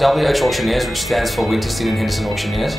WH Auctioneers, which stands for Winterstein and Henderson Auctioneers,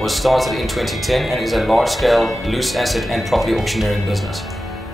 was started in 2010 and is a large-scale loose asset and property auctioneering business.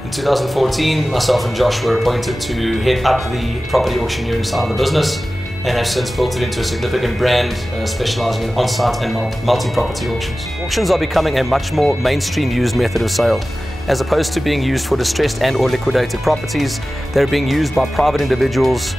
In 2014, myself and Josh were appointed to head up the property auctioneering side of the business and have since built it into a significant brand uh, specializing in on-site and multi-property auctions. Auctions are becoming a much more mainstream used method of sale. As opposed to being used for distressed and or liquidated properties, they're being used by private individuals,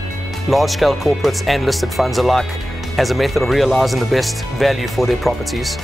large-scale corporates and listed funds alike as a method of realizing the best value for their properties.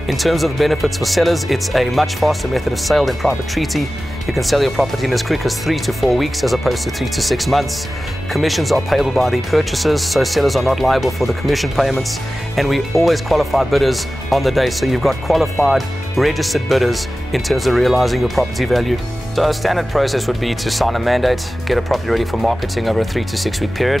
In terms of the benefits for sellers, it's a much faster method of sale than private treaty. You can sell your property in as quick as three to four weeks as opposed to three to six months. Commissions are payable by the purchasers, so sellers are not liable for the commission payments. And we always qualify bidders on the day, so you've got qualified, registered bidders in terms of realizing your property value. So a standard process would be to sign a mandate, get a property ready for marketing over a three to six week period,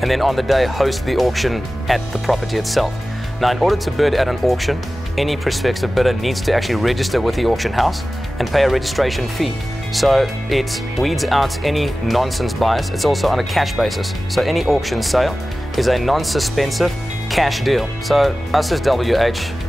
and then on the day host the auction at the property itself. Now in order to bid at an auction, any prospective bidder needs to actually register with the auction house and pay a registration fee. So it weeds out any nonsense buyers. It's also on a cash basis. So any auction sale is a non-suspensive cash deal. So us as WH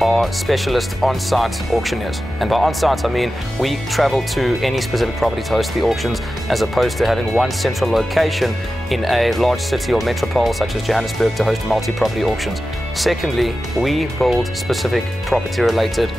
are specialist on-site auctioneers. And by on-site, I mean we travel to any specific property to host the auctions as opposed to having one central location in a large city or metropole such as Johannesburg to host multi-property auctions. Secondly, we build specific property-related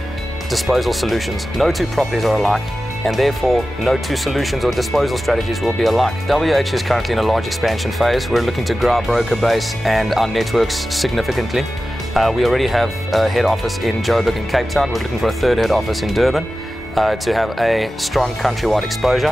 disposal solutions. No two properties are alike and therefore no two solutions or disposal strategies will be alike. WH is currently in a large expansion phase. We're looking to grow our broker base and our networks significantly. Uh, we already have a head office in Joburg and Cape Town. We're looking for a third head office in Durban uh, to have a strong countrywide exposure.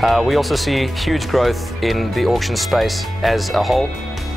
Uh, we also see huge growth in the auction space as a whole.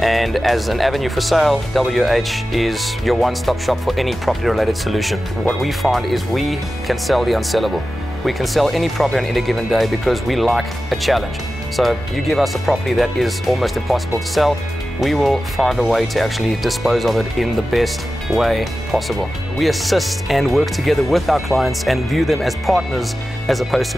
And as an avenue for sale, WH is your one-stop shop for any property-related solution. What we find is we can sell the unsellable. We can sell any property on any given day because we like a challenge. So you give us a property that is almost impossible to sell, we will find a way to actually dispose of it in the best way possible. We assist and work together with our clients and view them as partners as opposed to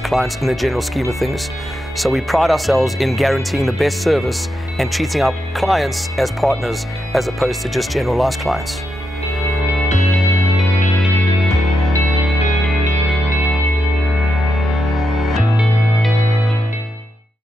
clients in the general scheme of things. So we pride ourselves in guaranteeing the best service and treating our clients as partners as opposed to just generalized clients.